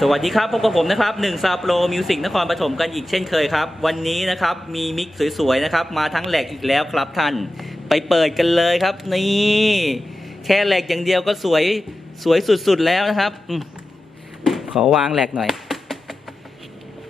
สวัสดีครับพบกับผมนะครับหนึ่งซาโปรมิวสิกนครปฐมกันอีกเช่นเคยครับ วันนี้นะครับมีมิกสวยๆนะครับ มาทั้งแหลกอีกแล้วครับท่าน ไปเปิดกันเลยครับ นี่แค่แหลกอย่างเดียวก็สวยสวยสุดๆแล้วนะครับอขอวางแหลกหน่อย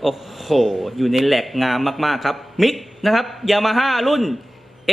โอ้โห อยู่ในแหลกงามมากๆครับ มิกนะครับยามาฮ่ารุ่น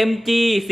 MG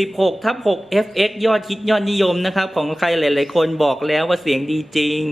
16ทับ6 FX ยอดคิดยอดนิยมนะครับ ของใครหลายๆคนบอกแล้วว่าเสียงดีจริง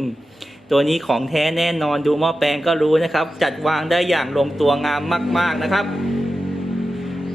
ตัวนี้ของแท้แน่นอนดูหม้อแปลงก็รู้นะครับ จัดวางได้อย่างลงตัวงามมาก ๆนะครับ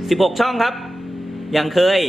16 ช่องครับ อย่างเคย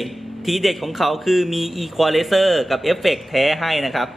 ทีเด็ดของเขาคือมี Equalizer กับเอฟเฟกต์แท้ให้นะครับ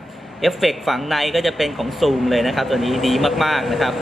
เอฟเฟกต์ฝังในก็จะเป็นของซูมเลยนะครับ ตัวนี้ดีมากๆนะครับ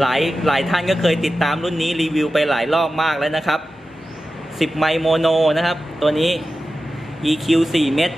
หลายหลายท่านก็เคยติดตามรุ่นนี้รีวิวไปหลายรอบมากแล้วนะครับ 10 ไมโมโนนะครับ ตัวนี้ EQ 4 เม็ด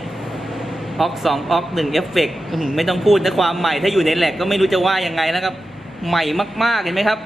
ออก2ออก1เอฟเฟกต์ไม่ต้องพูดนะความใหม่ถ้าอยู่ในแหลกก็ไม่รู้จะว่ายังไงนะครับ ใหม่มาก ๆ เห็นไหมครับ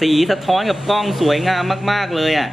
สีสะท้อนกับกล้องสวยงามมาก ๆ เลยอะ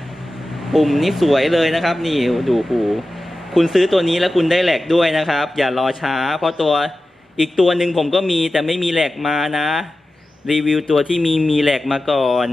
ปุ่มนี้สวยเลยนะครับ นี่ดูหูคุณซื้อตัวนี้แล้วคุณได้แหลกด้วยนะครับ อย่ารอช้า เพราะตัวอีกตัวหนึ่งผมก็มีแต่ไม่มีแหลกมานะ รีวิวตัวที่มีมีแหลกมาก่อน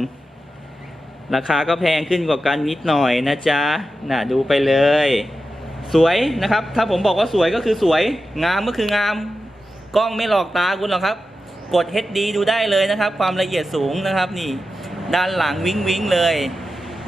ราคาก็แพงขึ้นกว่ากันนิดหน่อยนะจ๊ะ น่ะดูไปเลย สวยนะครับ ถ้าผมบอกว่าสวยก็คือสวย งามก็คืองาม กล้องไม่หลอกตาคุณหรอกครับ กด HD ดูได้เลยนะครับ ความละเอียดสูงนะครับนี่ ด้านหลังวิ้งวิ้งเลย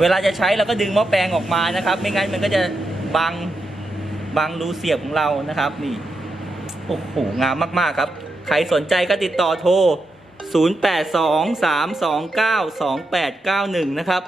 เวลาจะใช้เราก็ดึงหม้อแปลงออกมานะครับ ไม่งั้นมันก็จะบังบังรูเสียบของเรานะครับ นี่ โอ้โห งามมากๆครับ ใครสนใจก็ติดต่อโทร 0823292891 นะครับ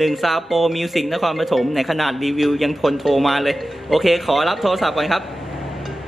1ซาโปมิวสิกนครปฐมในขนาดรีวิวยังทนโทรมาเลย โอเค ขอรับโทรศัพท์ก่อนครับ